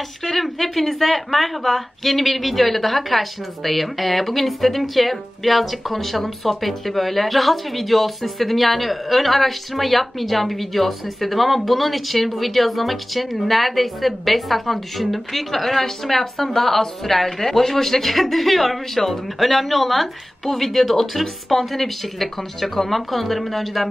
Aşklarım hepinize merhaba. Yeni bir videoyla daha karşınızdayım. Ee, bugün istedim ki birazcık konuşalım sohbetli böyle. Rahat bir video olsun istedim. Yani ön araştırma yapmayacağım bir video olsun istedim. Ama bunun için bu video hazırlamak için neredeyse 5 saat falan düşündüm. Büyük bir ön araştırma yapsam daha az sürerdi. Boş boşuna kendimi yormuş oldum. Önemli olan bu videoda oturup spontane bir şekilde konuşacak olmam. Konularımın önceden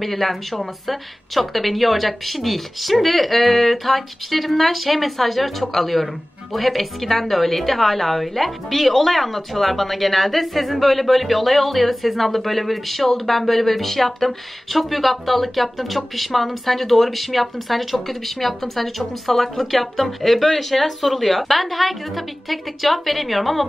belirlenmiş olması çok da beni yoracak bir şey değil. Şimdi e, takipçilerimden şey mesajları çok alıyorum alıyorum. Bu hep eskiden de öyleydi. Hala öyle. Bir olay anlatıyorlar bana genelde. Sezin böyle böyle bir olay oldu ya da Sezin abla böyle böyle bir şey oldu. Ben böyle böyle bir şey yaptım. Çok büyük aptallık yaptım. Çok pişmanım. Sence doğru bir şey mi yaptım? Sence çok kötü bir şey mi yaptım? Sence çok mu salaklık yaptım? Ee, böyle şeyler soruluyor. Ben de herkese tabii tek tek cevap veremiyorum ama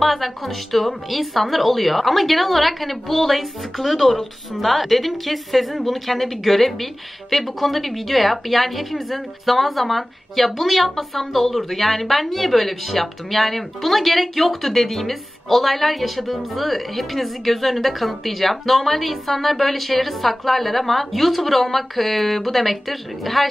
bazen konuştuğum insanlar oluyor. Ama genel olarak hani bu olayın sıklığı doğrultusunda dedim ki Sezin bunu kendine bir görev bil ve bu konuda bir video yap. Yani hepimizin zaman zaman ya bunu yapmasam da olurdu. Yani ben niye böyle bir şey yaptım? Yani buna gerek yoktu dediğimiz olaylar yaşadığımızı hepinizi göz önünde kanıtlayacağım. Normalde insanlar böyle şeyleri saklarlar ama YouTuber olmak e, bu demektir. Her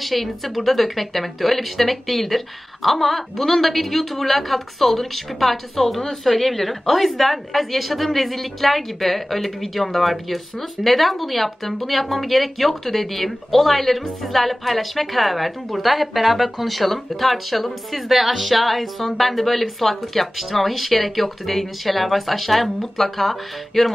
şeyinizi burada dökmek demektir. Öyle bir şey demek değildir. Ama bunun da bir YouTuber'lığa katkısı olduğunu, küçük bir parçası olduğunu söyleyebilirim. O yüzden yaşadığım rezillikler gibi öyle bir videom da var biliyorsunuz. Neden bunu yaptım? Bunu yapmama gerek yoktu dediğim olaylarımı sizlerle paylaşmaya karar verdim. Burada hep beraber konuşalım, tartışalım. Siz de aşağı en son ben de böyle bir salaklık yapmıştım ama hiç gerek yoktu dediğiniz şeyler varsa aşağıya mutlaka yorum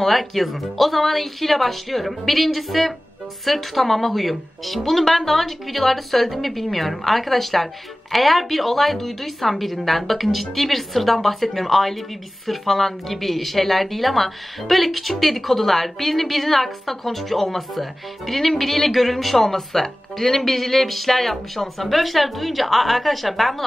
olarak yazın. O zaman ilkiyle başlıyorum. Birincisi sır tutamama huyum. Şimdi bunu ben daha önceki videolarda söyledim mi bilmiyorum. Arkadaşlar eğer bir olay duyduysam birinden bakın ciddi bir sırdan bahsetmiyorum. Ailevi bir sır falan gibi şeyler değil ama böyle küçük dedikodular, birinin birinin arkasından konuşmuş olması, birinin biriyle görülmüş olması, birinin biriyle bir şeyler yapmış olması. Böyle şeyler duyunca arkadaşlar ben bunu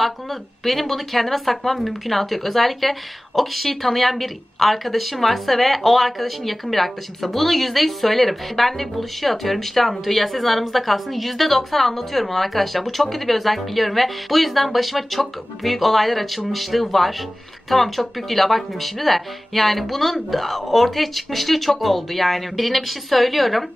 aklımda benim bunu kendime saklamam mümkünatı yok. Özellikle o kişiyi tanıyan bir arkadaşım varsa ve o arkadaşın yakın bir arkadaşımsa bunu %100 söylerim. Ben de buluşuyor atıyorum işte anlatıyor. Ya sizin aramızda kalsın %90 anlatıyorum ona arkadaşlar. Bu çok kötü bir özellik biliyorum ve bu yüzden başıma çok büyük olaylar açılmışlığı var. Tamam çok büyük değil abartmayayım şimdi de. Yani bunun ortaya çıkmışlığı çok oldu yani. Birine bir şey söylüyorum.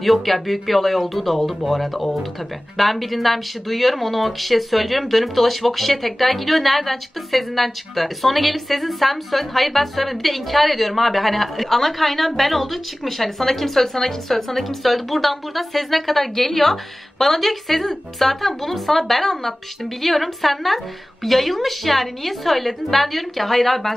Yok ya büyük bir olay olduğu da oldu bu arada. Oldu tabi. Ben birinden bir şey duyuyorum onu o kişiye söylüyorum. Dönüp dolaşıp o kişiye tekrar gidiyor. Nereden çıktı? Sezin'den çıktı. Sonra gelip Sezin sen mi söyledin? Hayır ben söylemedim. Bir de inkar ediyorum abi. Hani ana kaynağım ben olduğu çıkmış. Hani sana kim söyledi, sana kim söyledi, sana kim söyledi. Buradan buradan Sezin'e kadar geliyor. Bana diyor ki Sezin zaten bunu sana ben anlatmıştım. Biliyorum senden yayılmış yani. Niye söyledin? Ben diyorum ki hayır abi ben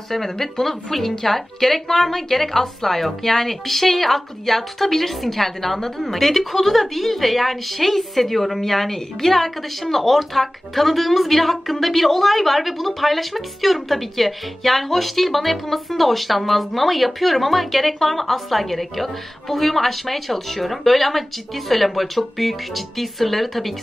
söylemedim. Ve bunu full inkar. Gerek var mı? Gerek asla yok. Yani bir şeyi aklı ya tutabilirsin kendini anladın mı? Dedikodu da değil de yani şey hissediyorum yani bir arkadaşımla ortak tanıdığımız biri hakkında bir olay var ve bunu paylaşmak istiyorum tabii ki. Yani hoş değil bana yapılmasını da hoşlanmazdım ama yapıyorum ama gerek var mı? Asla gerek yok. Bu huyumu aşmaya çalışıyorum. Böyle ama ciddi söylüyorum böyle çok büyük ciddi sırları tabii ki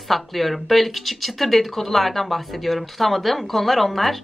saklıyorum. Böyle küçük çıtır dedikodulardan bahsediyorum. Tutamadığım konular onlar.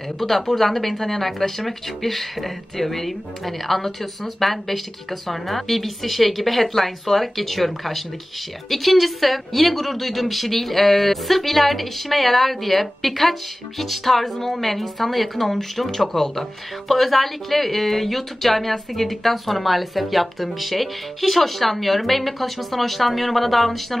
E, bu da buradan da beni tanıyan arkadaşlarıma küçük bir e, diyor vereyim. Hani anlatıyorsunuz. Ben 5 dakika sonra BBC şey gibi headlines olarak geçiyorum karşımdaki kişiye. İkincisi yine gurur duyduğum bir şey değil. E, sırf ileride işime yarar diye birkaç hiç tarzım olmayan insanla yakın olmuşluğum çok oldu. Bu özellikle e, YouTube camiasına girdikten sonra maalesef yaptığım bir şey. Hiç hoşlanmıyorum. Benimle konuşmasından hoşlanmıyorum. Bana davranıştan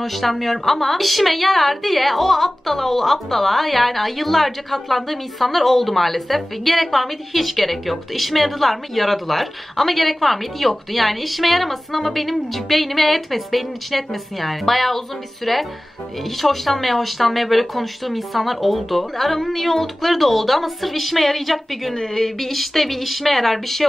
hoşlanmıyorum. Ama işime yarar diye o aptala o aptala yani yıllarca katlandığım insanlar oldu oldu maalesef. Gerek var mıydı? Hiç gerek yoktu. İşime yaradılar mı? Yaradılar. Ama gerek var mıydı? Yoktu. Yani işime yaramasın ama benim beynime etmesin. Beynin içine etmesin yani. Bayağı uzun bir süre e, hiç hoşlanmaya hoşlanmaya böyle konuştuğum insanlar oldu. Aramın iyi oldukları da oldu ama sırf işime yarayacak bir gün e, bir işte bir işime yarar bir şey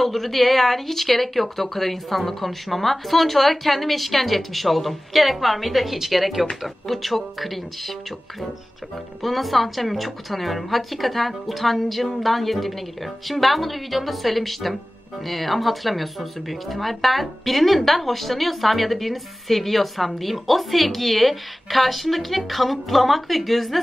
olur diye yani hiç gerek yoktu o kadar insanla konuşmama. Sonuç olarak kendime işkence etmiş oldum. Gerek var mıydı? Hiç gerek yoktu. Bu çok cringe. Çok cringe. Çok cringe. Bunu nasıl anlatacağım? Çok utanıyorum. Hakikaten utan utancımdan yerin dibine giriyorum. Şimdi ben bunu bir videomda söylemiştim. Ee, ama hatırlamıyorsunuzdur büyük ihtimal. Ben birinden hoşlanıyorsam ya da birini seviyorsam diyeyim o sevgiyi karşımdakine kanıtlamak ve gözüne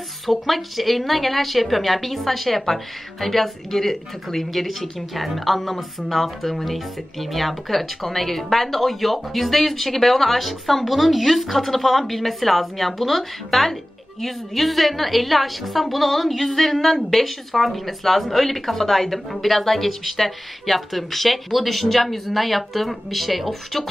sokmak için elimden gelen her şey yapıyorum. Yani bir insan şey yapar. Hani biraz geri takılayım, geri çekeyim kendimi. Anlamasın ne yaptığımı, ne hissettiğimi. Yani bu kadar açık olmaya gerek Bende o yok. %100 bir şekilde ben ona aşıksam bunun 100 katını falan bilmesi lazım. Yani bunu ben 100, 100 üzerinden 50 aşıksam bunu onun 100 üzerinden 500 falan bilmesi lazım. Öyle bir kafadaydım. Biraz daha geçmişte yaptığım bir şey. Bu düşüncem yüzünden yaptığım bir şey. Of çok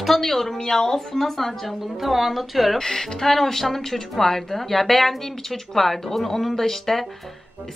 utanıyorum ya. Of nasıl anlatacağım bunu? Tamam anlatıyorum. Bir tane hoşlandığım çocuk vardı. Ya beğendiğim bir çocuk vardı. Onun, onun da işte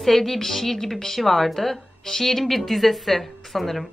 sevdiği bir şiir gibi bir şey vardı. Şiirin bir dizesi sanırım.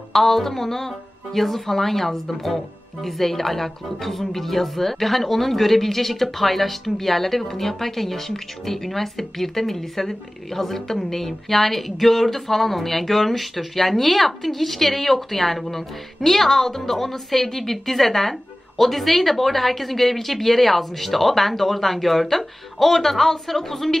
Aldım onu yazı falan yazdım o dizeyle alakalı upuzun bir yazı ve hani onun görebileceği şekilde paylaştım bir yerlerde ve bunu yaparken yaşım küçük değil. Üniversite 1'de mi lisede hazırlıkta mı neyim? Yani gördü falan onu yani görmüştür. Yani niye yaptın hiç gereği yoktu yani bunun. Niye aldım da onun sevdiği bir dizeden o dizeyi de bu arada herkesin görebileceği bir yere yazmıştı o. Ben de oradan gördüm. Oradan al sen upuzun bir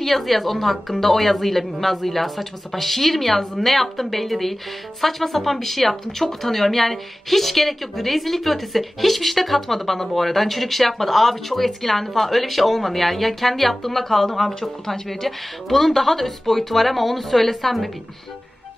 yazı yaz onun hakkında. O yazıyla yazıyla saçma sapan şiir mi yazdım ne yaptım belli değil. Saçma sapan bir şey yaptım. Çok utanıyorum. Yani hiç gerek yok. Rezillik ve ötesi. Hiçbir şey de katmadı bana bu arada. Hani çocuk şey yapmadı. Abi çok etkilendi falan. Öyle bir şey olmadı yani. Yani kendi yaptığımla kaldım. Abi çok utanç verici. Bunun daha da üst boyutu var ama onu söylesem mi bilmiyorum.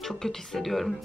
Çok kötü hissediyorum.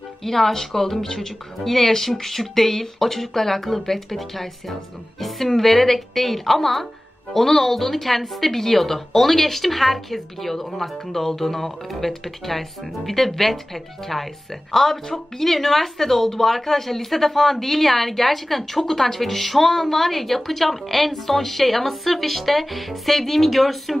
Yine aşık olduğum bir çocuk. Yine yaşım küçük değil. O çocukla alakalı Wattpad hikayesi yazdım. İsim vererek değil ama onun olduğunu kendisi de biliyordu. Onu geçtim herkes biliyordu onun hakkında olduğunu o Wattpad hikayesinin. Bir de Wattpad hikayesi. Abi çok yine üniversitede oldu bu arkadaşlar. Lisede falan değil yani. Gerçekten çok utanç verici. Şu an var ya yapacağım en son şey ama sırf işte sevdiğimi görsün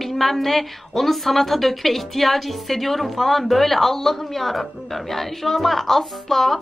bilmem ne. Onu sanata dökme ihtiyacı hissediyorum falan. Böyle Allah'ım ya Rabbim diyorum. Yani şu an asla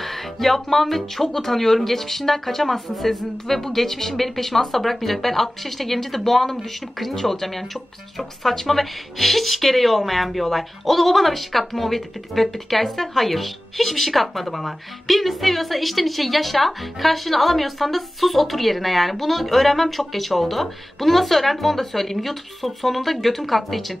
yapmam ve çok utanıyorum. Geçmişinden kaçamazsın Sezin. Ve bu geçmişim beni peşime asla bırakmayacak. Ben 60 yaşına gelince de bu an anımı düşünüp cringe olacağım. Yani çok çok saçma ve hiç gereği olmayan bir olay. O da o bana bir şey kattı mı o Wattpad hikayesi? Hayır. Hiçbir şey katmadı bana. Birini seviyorsan içten içe yaşa. Karşılığını alamıyorsan da sus otur yerine yani. Bunu öğrenmem çok geç oldu. Bunu nasıl öğrendim onu da söyleyeyim. YouTube sonunda götüm kalktığı için.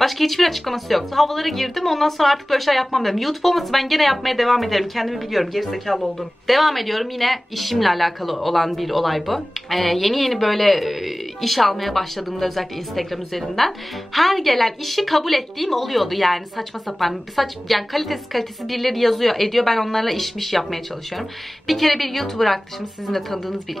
Başka hiçbir açıklaması yoktu. Havalara girdim ondan sonra artık böyle şey yapmam dedim. YouTube olmasa ben gene yapmaya devam ederim. Kendimi biliyorum gerizekalı olduğum. Devam ediyorum. Yine işimle alakalı olan bir olay bu. Ee, yeni yeni böyle iş almaya başladım başladığımda özellikle Instagram üzerinden her gelen işi kabul ettiğim oluyordu yani saçma sapan saç yani kalitesiz kalitesiz birileri yazıyor ediyor ben onlarla işmiş yapmaya çalışıyorum. Bir kere bir YouTuber arkadaşım sizin de tanıdığınız bir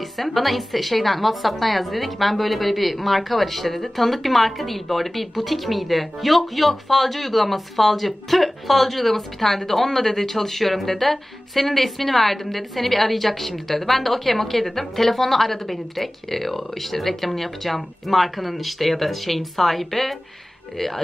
isim bana insta şeyden WhatsApp'tan yazdı dedi ki ben böyle böyle bir marka var işte dedi. Tanıdık bir marka değil bu arada bir butik miydi? Yok yok falcı uygulaması falcı. Tüh, falcı uygulaması bir tane dedi. Onunla dedi çalışıyorum dedi. Senin de ismini verdim dedi. Seni bir arayacak şimdi dedi. Ben de okey okey dedim. Telefonla aradı beni direkt. O işte reklamını yapacağım markanın işte ya da şeyin sahibi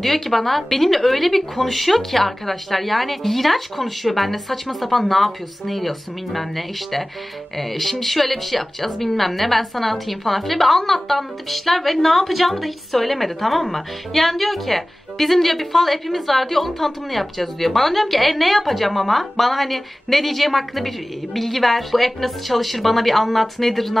diyor ki bana benimle öyle bir konuşuyor ki arkadaşlar yani iğrenç konuşuyor benimle saçma sapan ne yapıyorsun ne diyorsun bilmem ne işte e, şimdi şöyle bir şey yapacağız bilmem ne ben sana atayım falan filan. Bir anlattı anlattı bir şeyler ve ne yapacağımı da hiç söylemedi tamam mı? Yani diyor ki bizim diyor bir fal app'imiz var diyor onun tanıtımını yapacağız diyor. Bana diyorum ki e, ne yapacağım ama? Bana hani ne diyeceğim hakkında bir bilgi ver. Bu app nasıl çalışır bana bir anlat nedir ne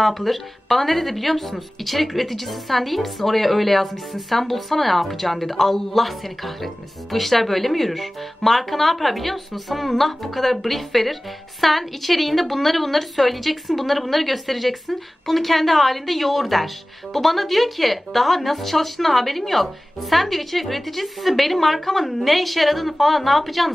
yapılır? Bana ne dedi biliyor musunuz? İçerik üreticisi sen değil misin? Oraya öyle yazmışsın. Sen bulsana ne yapacaksın dedi Allah seni kahretmesin. Bu işler böyle mi yürür? Marka ne yapar biliyor musunuz? Sana nah bu kadar brief verir. Sen içeriğinde bunları bunları söyleyeceksin. Bunları bunları göstereceksin. Bunu kendi halinde yoğur der. Bu bana diyor ki daha nasıl çalıştığını haberim yok. Sen diyor içerik üreticisi benim markama ne işe yaradığını falan ne yapacağını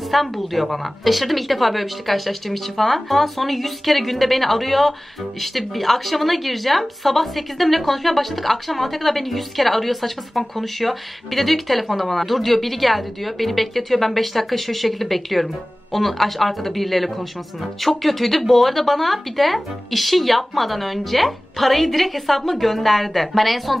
sen bul diyor bana. Şaşırdım ilk defa böyle bir şey karşılaştığım için falan. Falan sonra 100 kere günde beni arıyor. İşte bir akşamına gireceğim. Sabah 8'de mi ne konuşmaya başladık. Akşam 6'ya kadar beni 100 kere arıyor. Saçma sapan konuşuyor. Bir de diyor telefonda bana. Dur diyor biri geldi diyor. Beni bekletiyor. Ben 5 dakika şu şekilde bekliyorum. Onun arkada birileriyle konuşmasını. Çok kötüydü. Bu arada bana bir de işi yapmadan önce parayı direkt hesabıma gönderdi. Ben en son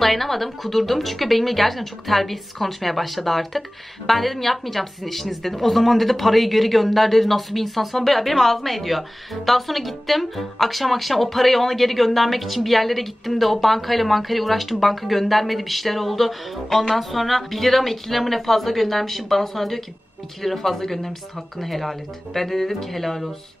dayanamadım. Kudurdum. Çünkü benimle gerçekten çok terbiyesiz konuşmaya başladı artık. Ben dedim yapmayacağım sizin işiniz dedim. O zaman dedi parayı geri gönder dedi. Nasıl bir insansın? Benim ağzıma ediyor. Daha sonra gittim. Akşam akşam o parayı ona geri göndermek için bir yerlere gittim de o bankayla bankayla uğraştım. Banka göndermedi bir şeyler oldu. Ondan sonra 1 lira mı 2 lira mı ne fazla göndermişim. Bana sonra diyor ki 2 lira fazla göndermişsin hakkını helal et. Ben de dedim ki helal olsun.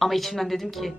Ama içimden dedim ki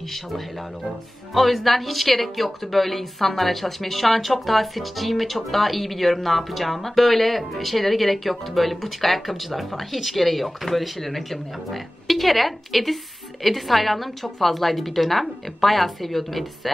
İnşallah helal olmaz. O yüzden hiç gerek yoktu böyle insanlara çalışmaya. Şu an çok daha seçiciyim ve çok daha iyi biliyorum ne yapacağımı. Böyle şeylere gerek yoktu. Böyle butik ayakkabıcılar falan. Hiç gereği yoktu böyle şeylerin reklamını yapmaya. Bir kere Edis Edis hayranlığım çok fazlaydı bir dönem. Bayağı seviyordum Edis'i.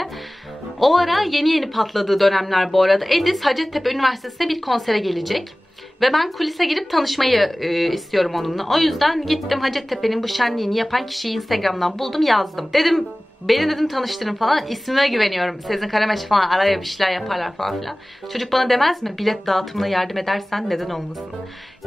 O ara yeni yeni patladığı dönemler bu arada. Edis Hacettepe Üniversitesi'ne bir konsere gelecek. Ve ben kulise girip tanışmayı e, istiyorum onunla. O yüzden gittim Hacettepe'nin bu şenliğini yapan kişiyi Instagram'dan buldum yazdım. Dedim Beni dedim tanıştırın falan. İsmime güveniyorum. Sezin Karameç falan araya bir şeyler yaparlar falan filan. Çocuk bana demez mi? Bilet dağıtımına yardım edersen neden olmasın?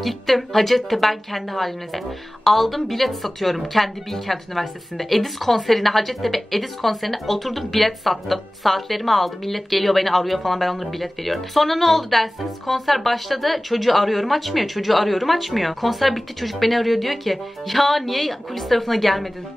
Gittim. Hacet'te ben kendi halimle aldım bilet satıyorum kendi Bilkent Üniversitesi'nde. Edis konserine Hacettepe Edis konserine oturdum bilet sattım. Saatlerimi aldım. Millet geliyor beni arıyor falan ben onlara bilet veriyorum. Sonra ne oldu dersiniz? Konser başladı. Çocuğu arıyorum açmıyor. Çocuğu arıyorum açmıyor. Konser bitti çocuk beni arıyor diyor ki ya niye kulis tarafına gelmedin?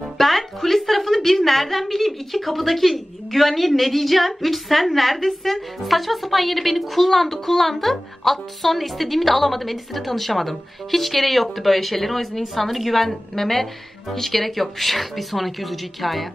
Ben kulis tarafını bir nereden bileyim? İki kapıdaki güvenliğe ne diyeceğim? Üç sen neredesin? Saçma sapan yeri beni kullandı kullandı. Attı sonra istediğimi de alamadım. Edis'le tanışamadım. Hiç gereği yoktu böyle şeylerin. O yüzden insanları güvenmeme hiç gerek yokmuş. bir sonraki üzücü hikaye.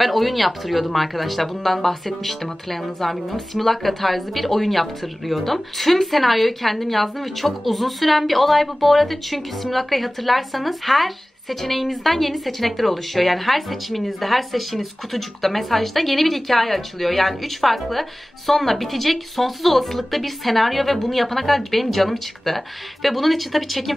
Ben oyun yaptırıyordum arkadaşlar. Bundan bahsetmiştim hatırlayanınız var bilmiyorum. Simulacra tarzı bir oyun yaptırıyordum. Tüm senaryoyu kendim yazdım ve çok uzun süren bir olay bu bu arada. Çünkü Simulacra'yı hatırlarsanız her seçeneğinizden yeni seçenekler oluşuyor. Yani her seçiminizde, her seçtiğiniz kutucukta, mesajda yeni bir hikaye açılıyor. Yani üç farklı sonla bitecek sonsuz olasılıkta bir senaryo ve bunu yapana kadar benim canım çıktı. Ve bunun için tabii çekim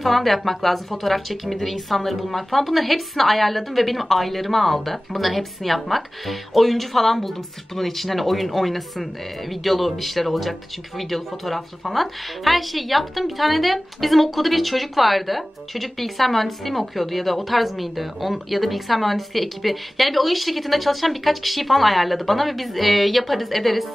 falan da yapmak lazım. Fotoğraf çekimidir, insanları bulmak falan. Bunların hepsini ayarladım ve benim aylarımı aldı. Bunların hepsini yapmak. Oyuncu falan buldum sırf bunun için. Hani oyun oynasın, e, videolu bir şeyler olacaktı çünkü videolu, fotoğraflı falan. Her şeyi yaptım. Bir tane de bizim okulda bir çocuk vardı. Çocuk bilgisayar mühendisliği mi okuyordu ya da o tarz mıydı? On, ya da bilgisayar mühendisliği ekibi. Yani bir oyun şirketinde çalışan birkaç kişiyi falan ayarladı bana ve biz e, yaparız ederiz.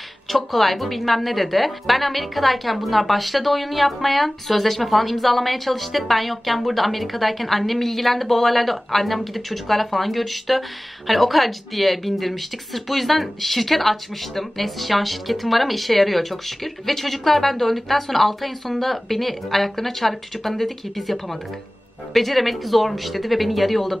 Çok kolay bu bilmem ne dedi. Ben Amerika'dayken bunlar başladı oyunu yapmaya. Sözleşme falan imzalamaya çalıştık. Ben yokken burada Amerika'dayken annem ilgilendi bu olaylarda. Annem gidip çocuklarla falan görüştü. Hani o kadar ciddiye bindirmiştik. Sırf bu yüzden şirket açmıştım. Neyse şu an şirketim var ama işe yarıyor çok şükür. Ve çocuklar ben döndükten sonra 6 ayın sonunda beni ayaklarına çağırıp çocuk bana dedi ki biz yapamadık beceremedik zormuş dedi ve beni yarı yolda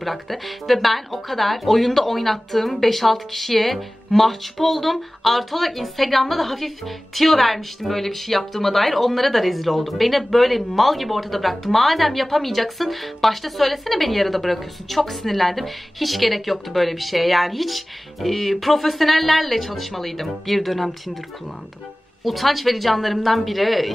bıraktı. Ve ben o kadar oyunda oynattığım 5-6 kişiye mahcup oldum. Artı olarak Instagram'da da hafif tiyo vermiştim böyle bir şey yaptığıma dair. Onlara da rezil oldum. Beni böyle mal gibi ortada bıraktı. Madem yapamayacaksın başta söylesene beni yarıda bırakıyorsun. Çok sinirlendim. Hiç gerek yoktu böyle bir şeye. Yani hiç e, profesyonellerle çalışmalıydım. Bir dönem Tinder kullandım utanç verici anlarımdan biri.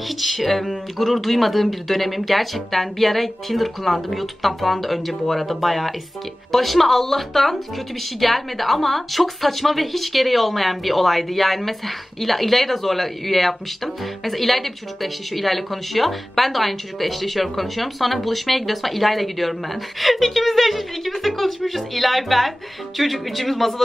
Hiç e, gurur duymadığım bir dönemim. Gerçekten bir ara Tinder kullandım. YouTube'dan falan da önce bu arada bayağı eski. Başıma Allah'tan kötü bir şey gelmedi ama çok saçma ve hiç gereği olmayan bir olaydı. Yani mesela İla, İlay'ı da zorla üye yapmıştım. Mesela İlay da bir çocukla eşleşiyor. İlay'la konuşuyor. Ben de aynı çocukla eşleşiyorum konuşuyorum. Sonra buluşmaya gidiyoruz ama İlay'la gidiyorum ben. ikimiz de eşleşmiş. ikimiz de konuşmuşuz. İlay ben. Çocuk üçümüz masada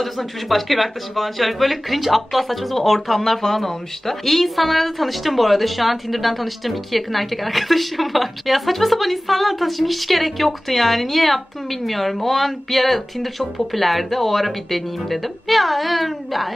oturuyoruz. Çocuk başka bir arkadaşı falan çağırıyor. Böyle cringe aptal saçma sapan ortamlar falan olmuştu. İyi İyi insanlarla tanıştım bu arada. Şu an Tinder'dan tanıştığım iki yakın erkek arkadaşım var. Ya saçma sapan insanlarla tanıştım. Hiç gerek yoktu yani. Niye yaptım bilmiyorum. O an bir ara Tinder çok popülerdi. O ara bir deneyeyim dedim. Ya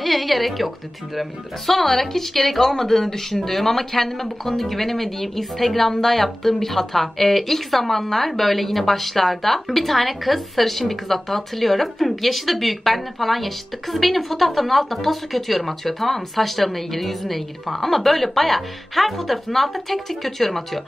yani gerek yoktu Tinder'a Minder'a. Son olarak hiç gerek olmadığını düşündüğüm ama kendime bu konuda güvenemediğim Instagram'da yaptığım bir hata. Ee, ilk zamanlar böyle yine başlarda bir tane kız, sarışın bir kız hatta hatırlıyorum. Yaşı da büyük, benimle falan yaşıttı. Kız benim fotoğraflarımın altına paso kötü yorum atıyor tamam mı? Saçlarımla ilgili, yüzümle ilgili falan. Ama böyle baya her fotoğrafının altına tek tek kötü yorum atıyor.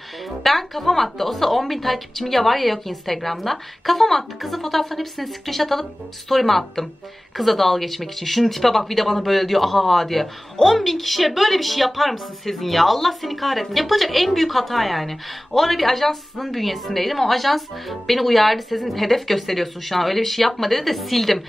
Ben kafam attı. Olsa 10.000 takipçim ya var ya yok Instagram'da. Kafam attı. Kızın fotoğraflarının hepsini screenshot alıp story'me attım. Kıza dalga geçmek için. Şunun tipe bak bir de bana böyle diyor aha diye. 10.000 kişiye böyle bir şey yapar mısın Sezin ya? Allah seni kahretsin. Yapılacak en büyük hata yani. O ara bir ajansın bünyesindeydim. O ajans beni uyardı. Sezin hedef gösteriyorsun şu an. Öyle bir şey yapma dedi de sildim.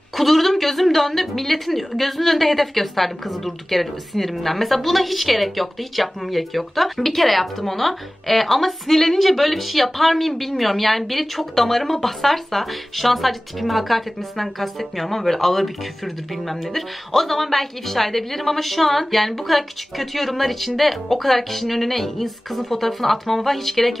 Kudurdum gözüm döndü. Milletin gözünün önünde hedef gösterdim kızı durduk yere sinirimden. Mesela buna hiç gerek yoktu. Hiç yapmam gerek yoktu. Bir kere yaptım onu. Ee, ama sinirlenince böyle bir şey yapar mıyım bilmiyorum. Yani biri çok damarıma basarsa şu an sadece tipimi hakaret etmesinden kastetmiyorum ama böyle ağır bir küfürdür bilmem nedir. O zaman belki ifşa edebilirim ama şu an yani bu kadar küçük kötü yorumlar içinde o kadar kişinin önüne kızın fotoğrafını atmama hiç gerek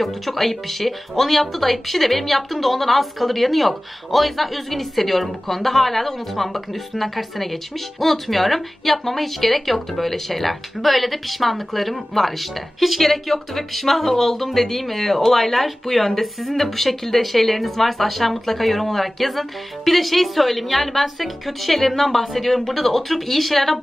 yoktu. Çok ayıp bir şey. Onu yaptı da ayıp bir şey de benim yaptığım da ondan az kalır yanı yok. O yüzden üzgün hissediyorum bu konuda. Hala da unutmam. Bakın üstünden kaç sene geçmiş. Unutmuyorum. Yapmama hiç gerek yoktu böyle şeyler. Böyle de pişmanlıklarım var işte. Hiç gerek yoktu ve pişman oldum dediğim e, olaylar bu yönde. Sizin de bu şekilde şeyleriniz varsa aşağı mutlaka yorum olarak yazın. Bir de şey söyleyeyim. Yani ben sürekli kötü şeylerimden bahsediyorum. Burada da oturup iyi şeylerden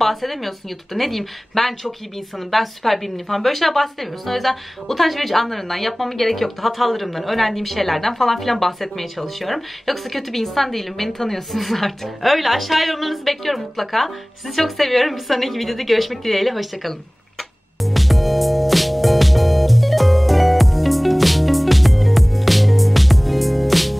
bahsedemiyorsun YouTube'da. Ne diyeyim? Ben çok iyi bir insanım. Ben süper birimliyim falan. Böyle şeyler bahsedemiyorsun. O yüzden utanç verici anlarından yapmama gerek yoktu. Hatalarımdan, öğrendiğim şeylerden falan filan bahsetmeye çalışıyorum. Yoksa kötü bir insan değilim. Beni tanıyorsunuz artık. Öyle aşağı yorumlarınızı bekliyorum mutlaka. Sizi çok seviyorum. Bir sonraki videoda görüşmek dileğiyle. Hoşçakalın.